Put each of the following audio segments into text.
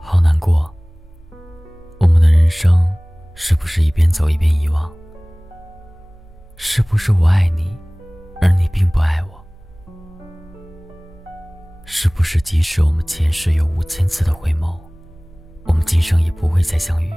好难过。我们的人生是不是一边走一边遗忘？是不是我爱你，而你并不爱我？是不是即使我们前世有五千次的回眸，我们今生也不会再相遇？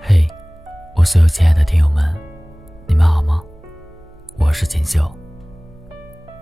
嘿，我所有亲爱的听友们，你们好吗？我是锦绣，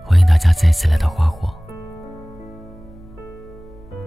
欢迎大家再次来到花火。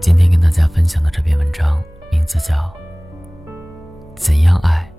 今天跟大家分享的这篇文章名字叫《怎样爱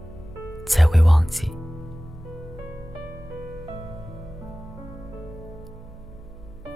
才会忘记》。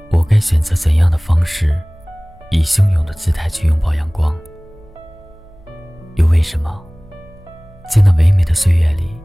我该选择怎样的方式，以汹涌的姿态去拥抱阳光？又为什么，在那唯美的岁月里，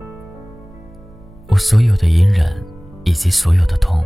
我所有的隐忍以及所有的痛，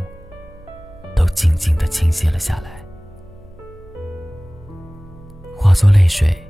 都静静的倾泻了下来？化作泪水，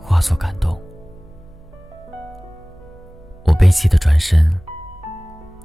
化作感动。我悲戚的转身，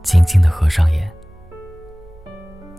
静静的合上眼，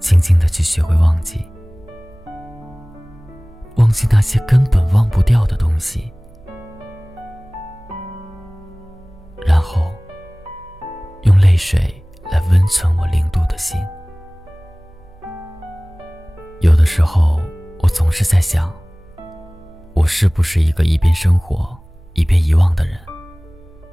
静静的去学会忘记，忘记那些根本忘不掉的东西，然后用泪水存我零度的心。有的时候，我总是在想。我是不是一个一边生活一边遗忘的人？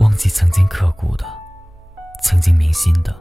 忘记曾经刻骨的，曾经铭心的，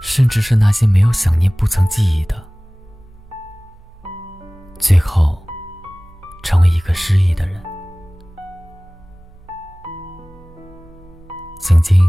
甚至是那些没有想念、不曾记忆的，最后成为一个失忆的人。曾经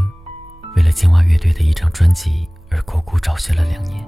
为了青蛙乐队的一张专辑而苦苦找寻了两年，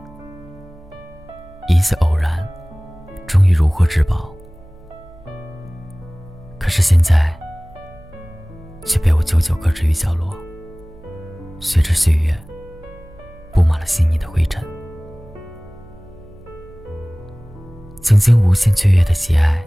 一次偶然。终于如获至宝，可是现在却被我久久搁置于角落，随着岁月布满了细腻的灰尘。曾经无限雀跃的喜爱，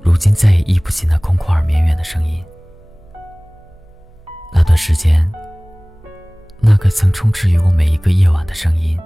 如今再也忆不起那空旷而绵远的声音。那段时间，那个曾充斥于我每一个夜晚的声音，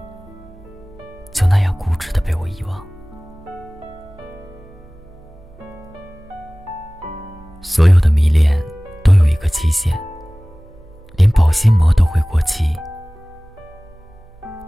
就那样固执的被我遗忘。所有的迷恋都有一个期限，连保鲜膜都会过期。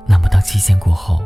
那么，当期限过后，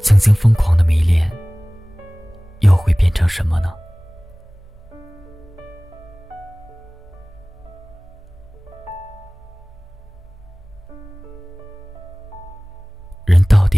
曾经疯狂的迷恋又会变成什么呢？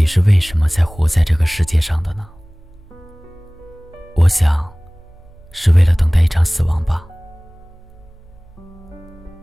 人到底是为什么才活在这个世界上的呢？我想。是为了等待一场死亡吧。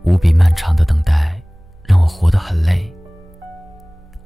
无比漫长的等待，让我活得很累。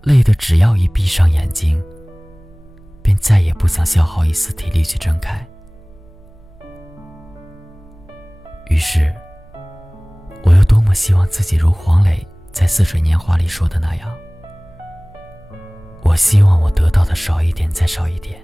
累的只要一闭上眼睛，便再也不想消耗一丝体力去睁开。于是，我又多么希望自己如黄磊在《似水年华》里说的那样：我希望我得到的少一点，再少一点。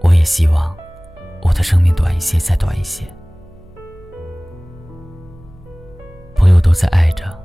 我也希望。我的生命短一些，再短一些。朋友都在爱着，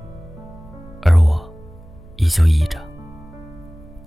而我依旧忆着，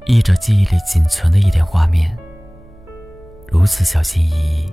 忆着记忆里仅存的一点画面，如此小心翼翼，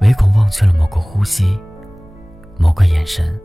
唯恐忘却了某个呼吸，某个眼神，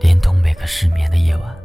连同每个失眠的夜晚。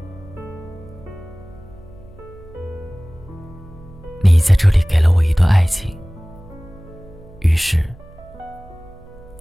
你在这里给了我一段爱情。于是，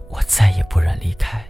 我再也不忍离开，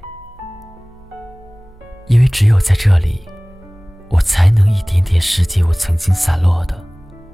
因为只有在这里，我才能一点点拾起我曾经散落的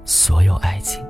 所有爱情。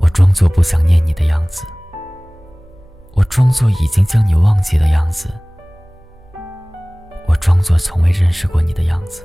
我装作不想念你的样子，我装作已经将你忘记的样子，我装作从未认识过你的样子。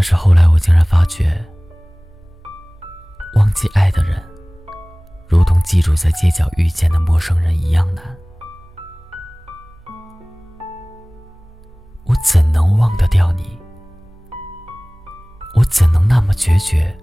可是后来，我竟然发觉，忘记爱的人，如同记住在街角遇见的陌生人一样难。我怎能忘得掉你？我怎能那么决绝，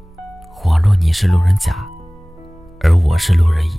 恍若你是路人甲，而我是路人乙。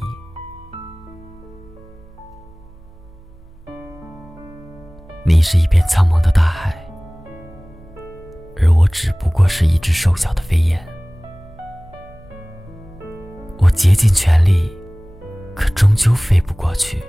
你是一片苍茫的大海，而我只不过是一只瘦小的飞燕。我竭尽全力，可终究飞不过去。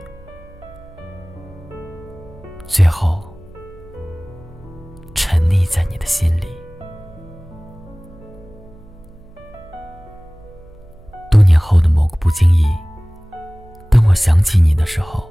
最后，沉溺在你的心里。多年后的某个不经意，当我想起你的时候。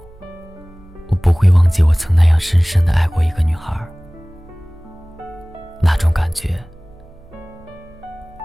我不会忘记我曾那样深深的爱过一个女孩，感觉，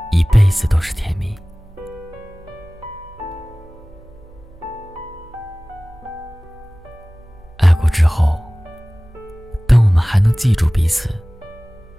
一辈子都是甜蜜。爱过之后，当我们还能记住彼此，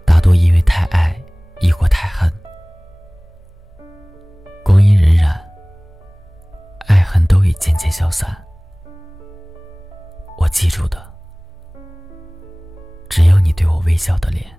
大多因为太爱，亦或太恨。光阴荏苒，爱恨都已渐渐消散。我记住的，只有你对我微笑的脸。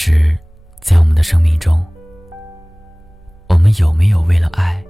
实，在我们的生命中，我们有没有为了爱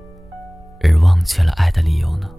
而忘却了爱的理由呢？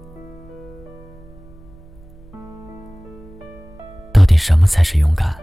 到底什么才是勇敢？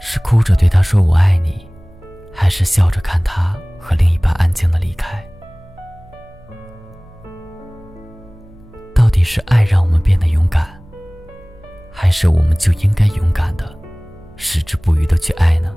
是哭着对他说“我爱你”，还是笑着看他和另一半安静的离开？到底是爱让我们变得勇敢，还是我们就应该勇敢的、矢志不渝的去爱呢？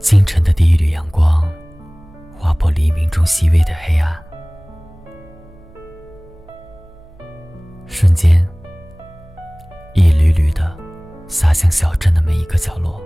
清晨的第一缕阳光，划破黎明中细微的黑暗，瞬间，一缕缕的洒向小镇的每一个角落，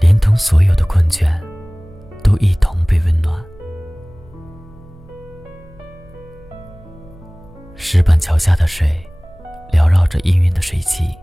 连同所有的困倦，都一同被温暖。石板桥下的水，缭绕着氤氲的水汽，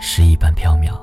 诗一般飘渺。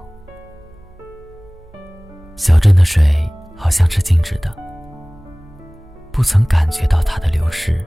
小镇的水好像是静止的，不曾感觉到它的流逝。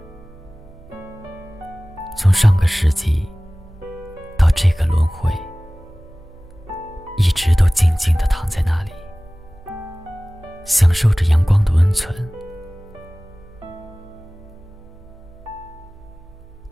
从上个世纪到这个轮回，一直都静静的躺在那里，享受着阳光的温存。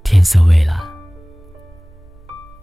天色微蓝，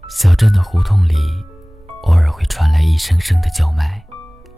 小镇的胡同里，偶尔会传来一声声的叫卖，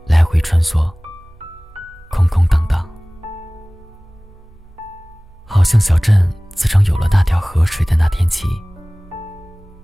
来回穿梭，空空荡荡，好像小镇自从有了那条河水的那天起，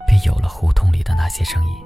便有了胡同里的那些声音，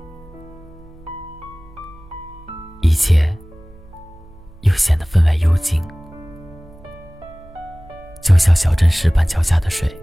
一切又显得分外幽静，就像小镇石板桥下的水。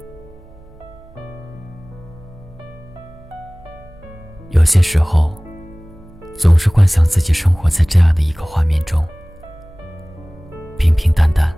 有些时候，总是幻想自己生活在这样的一个画面中，平平淡淡。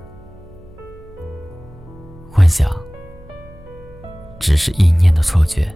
幻想只是意念的错觉，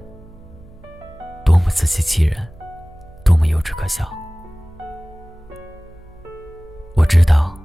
多么自欺欺人，多么幼稚可笑。我知道，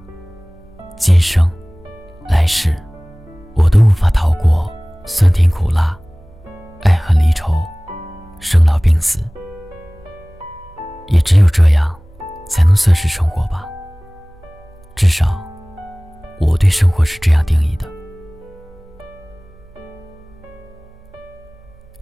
今生、来世，我都无法逃过酸甜苦辣、爱恨离愁、生老病死。也只有这样，才能算是生活吧。至少，我对生活是这样定义的。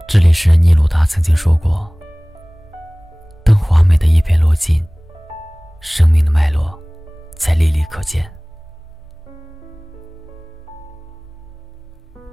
这里是尼鲁达曾经说过：“当华美的叶片落尽，生命的脉络才历历可见。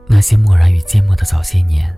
那些漠然与缄默的早些年，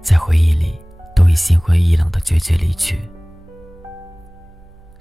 在回忆里都已心灰意冷的决绝离去。”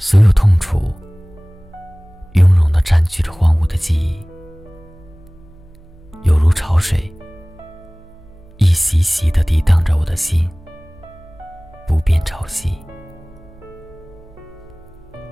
所有痛楚，雍容的占据着荒芜的记忆，犹如潮水，一袭袭的涤荡着我的心，不变潮汐。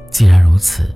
既然如此，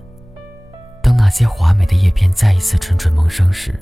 当那些华美的叶片再一次蠢蠢萌生时，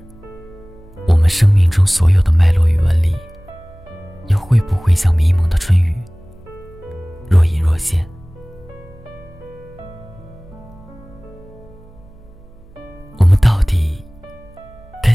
我们生命中所有的脉络与纹理，又会不会像迷蒙的春雨，若隐若现？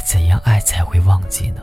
怎样爱才会忘记呢？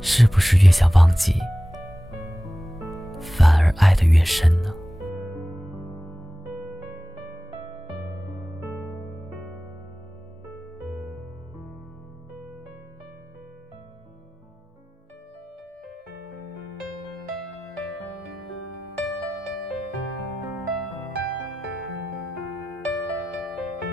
是不是越想忘记，反而爱得越深呢？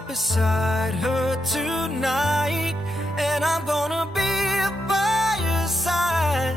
right beside her tonight, and I'm gonna be by your side.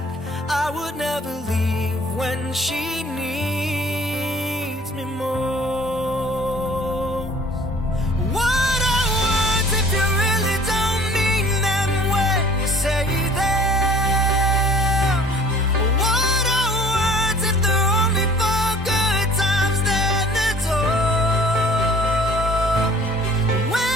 I would never leave when she needs.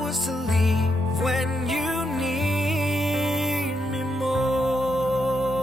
was to leave when you need me most.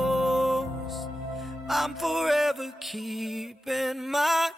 I'm forever keeping my